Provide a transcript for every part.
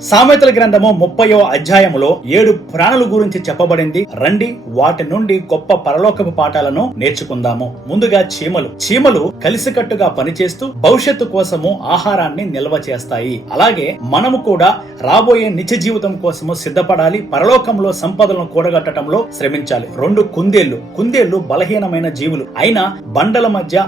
సామెతల గ్రంథము ముప్పయో అధ్యాయములో ఏడు ప్రాణుల గురించి చెప్పబడింది. రండి వాటి నుండి గొప్ప పరలోకపు పాఠాలను నేర్చుకుందాము. ముందుగా చీమలు. చీమలు కలిసికట్టుగా పనిచేస్తూ భవిష్యత్తు కోసము ఆహారాన్ని నిల్వ చేస్తాయి. అలాగే మనము కూడా రాబోయే నిత్య జీవితం కోసము సిద్ధపడాలి. పరలోకంలో సంపదలను కూడగట్టడంలో శ్రమించాలి. రెండు కుందేళ్ళు. కుందేళ్ళు బలహీనమైన జీవులు. అయినా బండల మధ్య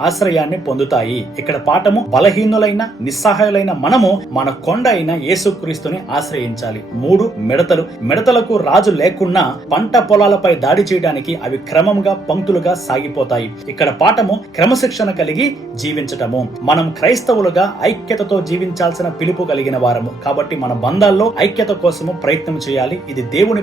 ఆశ్రయాన్ని పొందుతాయి. ఇక్కడ పాఠము బలహీనులైన నిస్సహాయులైన మనము మన కొండ అయిన యేసుక్రీస్తు తీసుకుని ఆశ్రయించాలి. మూడు మిడతలు. మిడతలకు రాజు లేకున్నా పంట పొలాలపై దాడి చేయడానికి అవి క్రమంగా పంక్తులుగా సాగిపోతాయి. ఇక్కడ పాఠము క్రమశిక్షణ కలిగి జీవించటము. మనం క్రైస్తవులుగా ఐక్యతతో జీవించాల్సిన పిలుపు కలిగిన వారము. కాబట్టి మన బంధాల్లో ఐక్యత కోసము ప్రయత్నం చేయాలి. ఇది దేవుని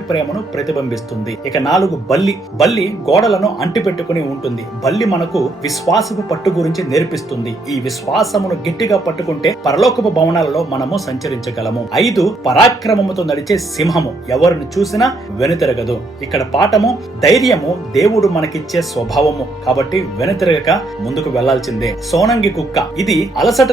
ప్రేమను ప్రతిబింబిస్తుంది. ఇక నాలుగు బల్లి. బల్లి గోడలను అంటిపెట్టుకుని ఉంటుంది. బల్లి మనకు విశ్వాసపు పట్టు గురించి నేర్పిస్తుంది. ఈ విశ్వాసమును గట్టిగా పట్టుకుంటే పరలోకపు భవనాలలో మనము సంచరించగలము. ఐదు పరాక్రమముతో నడిచే సింహము. ఎవరిని చూసినా వెనుతిరగదు. ఇక్కడ పాఠము ధైర్యము దేవుడు మనకిచ్చే స్వభావము. కాబట్టి వెనుతిరగక ముందుకు వెళ్ళాల్సిందే. సోనంగి కుక్క. ఇది అలసట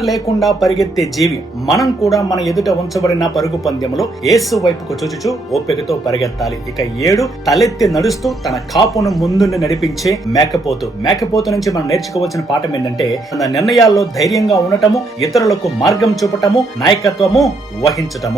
లేకుండా పరిగెత్తే జీవి. మనం కూడా మన ఎదుట ఉంచబడిన పరుగు పందెములో యేసు వైపుకు చూచుచు ఓపికతో పరిగెత్తాలి. ఇక ఏడు తలెత్తి నడుస్తూ తన కాపును ముందుండి నడిపించే మేకపోతు. మేకపోతు నుంచి మనం నేర్చుకోవాల్సిన పాఠం ఏంటంటే తన నిర్ణయాల్లో ధైర్యంగా ఉండటము ఇతరులకు మార్గం చూపటము నాయకత్వము వహించటము.